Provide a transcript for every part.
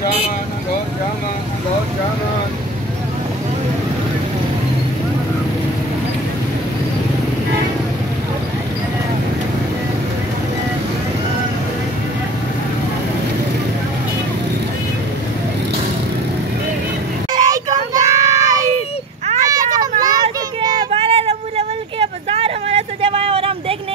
Jama, Lord Jama, Lord Jama.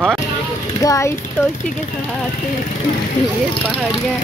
Guys तो इसी के साथ ये पहाड़ियाँ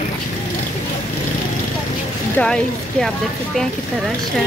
गाइस के आप देख सकते हैं कितना रश है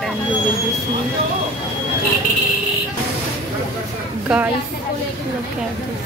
And you will be see. Guys, look at this.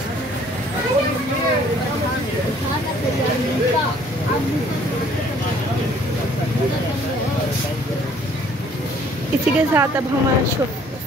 इसी के साथ अब हमारा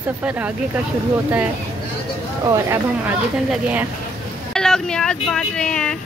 सफ़र आगे का शुरू होता है और अब हम आगे चलने लगे हैं। लोग न्याज बांट रहे हैं।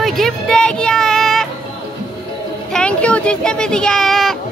कोई गिफ्ट दे गया है। थैंक यू जिसने भी दिया है।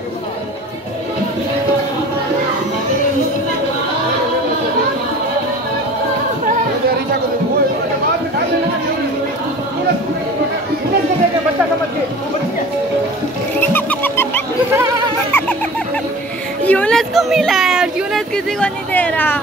को मिला है और यूनस किसी को नहीं दे रहा।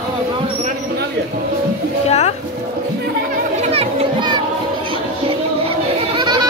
क्या?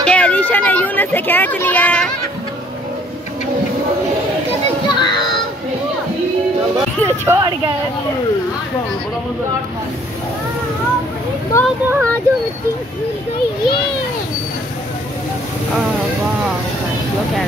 ये अलीशा ने यूनस से खींच लिया है? छोड़ गए।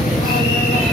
this.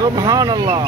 सुबहान अल्लाह।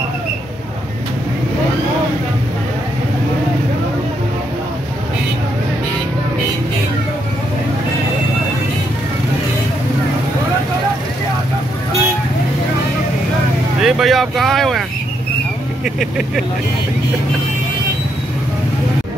जी भैया आप कहाँ आए हुए हैं?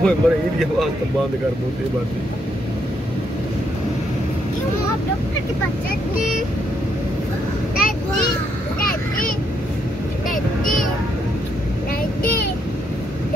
ओए मरे इनकी आवाज़ तो बंद कर बोलते बात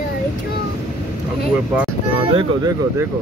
अब वो पाक हाँ देखो देखो देखो।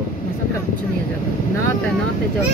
नाते नाते चल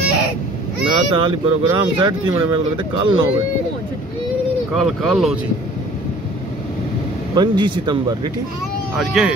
ना तो हाली प्रोग्राम सेट थी मैंने मेरे को लगता कल ना होवे। कल कल लो जी। पंजी सितंबर ठीक आज क्या है?